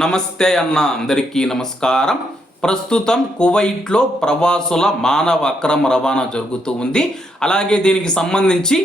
నమస్తే అన్న అందరికీ నమస్కారం. ప్రస్తుతం కువైట్లో ప్రవాసుల మానవ అక్రమ రవాణా జరుగుతూ ఉంది. అలాగే దీనికి సంబంధించి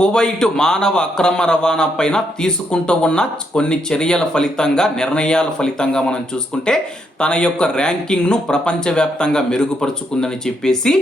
కువైట్ మానవ అక్రమ రవాణా పైన తీసుకుంటూ ఉన్న కొన్ని చర్యల ఫలితంగా నిర్ణయాల ఫలితంగా మనం చూసుకుంటే తన యొక్క ర్యాంకింగ్ను ప్రపంచవ్యాప్తంగా మెరుగుపరుచుకుందని చెప్పేసి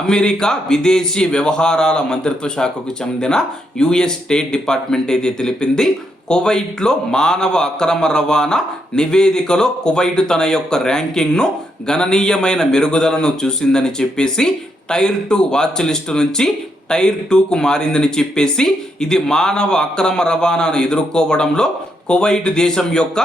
అమెరికా విదేశీ వ్యవహారాల మంత్రిత్వ శాఖకు చెందిన యుఎస్ స్టేట్ డిపార్ట్మెంట్ అయితే తెలిపింది. కువైట్లో మానవ అక్రమ రవాణా నివేదికలో కువైట్ తన యొక్క ర్యాంకింగ్ను గణనీయమైన మెరుగుదలను చూసిందని చెప్పేసి టైర్ టూ వాచ్ లిస్టు నుంచి టైర్ టూకు మారిందని చెప్పేసి ఇది మానవ అక్రమ రవాణాను ఎదుర్కోవడంలో కువైట్ దేశం యొక్క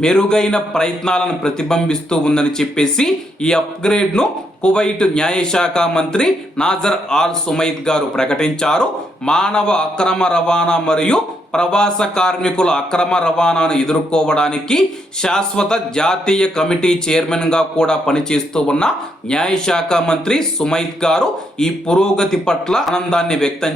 మెరుగైన ప్రయత్నాలను ప్రతిబింబిస్తూ ఉందని చెప్పేసి ఈ అప్గ్రేడ్ను కువైట్ న్యాయశాఖ మంత్రి నాజర్ ఆల్ సుమైద్ గారు ప్రకటించారు. మానవ అక్రమ రవాణా మరియు ప్రవాస కార్మికుల అక్రమ రవాణాను ఎదుర్కోవడానికి శాశ్వత జాతీయ కమిటీ చైర్మన్గా కూడా పనిచేస్తూ ఉన్న న్యాయశాఖ మంత్రి సుమైత్ గారు ఈ పురోగతి పట్ల ఆనందాన్ని వ్యక్తం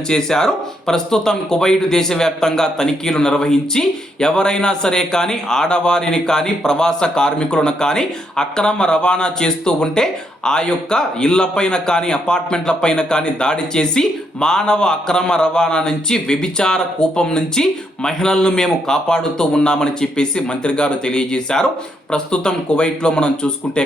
చేశారు. ప్రస్తుతం కువైట్ దేశవ్యాప్తంగా తనిఖీలు నిర్వహించి ఎవరైనా సరే కానీ ఆడవారిని కానీ ప్రవాస కార్మికులను కానీ అక్రమ రవాణా చేస్తూ ఉంటే ఆ యొక్క ఇళ్ళపైన కానీ అపార్ట్మెంట్ల పైన కానీ దాడి చేసి మానవ అక్రమ రవాణా నుంచి వ్యభిచార కూపం నుంచి మహిళలను మేము కాపాడుతూ ఉన్నామని చెప్పేసి మంత్రి గారు తెలియజేశారు. ప్రస్తుతం కువైట్లో మనం చూసుకుంటే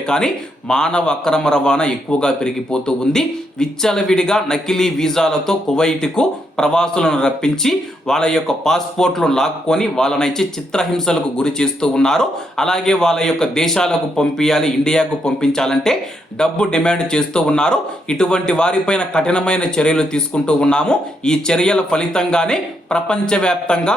కానీ మానవ అక్రమ రవాణా ఎక్కువగా పెరిగిపోతూ ఉంది. విచ్చలవిడిగా నకిలీ వీసాలతో కువైట్కు ప్రవాసులను రప్పించి వాళ్ళ యొక్క పాస్పోర్ట్లను లాక్కొని వాళ్ళనైతే చిత్రహింసలకు గురి చేస్తూ ఉన్నారు. అలాగే వాళ్ళ యొక్క దేశాలకు పంపించాలి ఇండియాకు పంపించాలంటే డబ్బు డిమాండ్ చేస్తూ ఉన్నారు. ఇటువంటి వారిపైన కఠినమైన చర్యలు తీసుకుంటూ ఉన్నాము. ఈ చర్యల ఫలితంగానే ప్రపంచవ్యాప్తంగా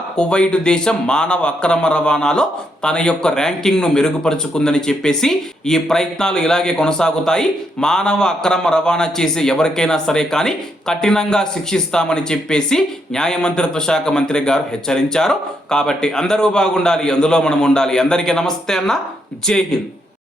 కువైట్ దేశం మానవ అక్రమ రవాణాలో తన యొక్క ర్యాంకింగ్ను మెరుగుపరుచుకుందని చెప్పేసి ఈ ప్రయత్నాలు ఇలాగే కొనసాగుతాయి. మానవ అక్రమ రవాణా చేసి ఎవరికైనా సరే కానీ కఠినంగా శిక్షిస్తామని చెప్పేసి న్యాయ మంత్రిత్వ శాఖ మంత్రి గారు హెచ్చరించారు. కాబట్టి అందరూ బాగుండాలి అందులో మనం ఉండాలి. అందరికీ నమస్తే అన్న. జై హింద్.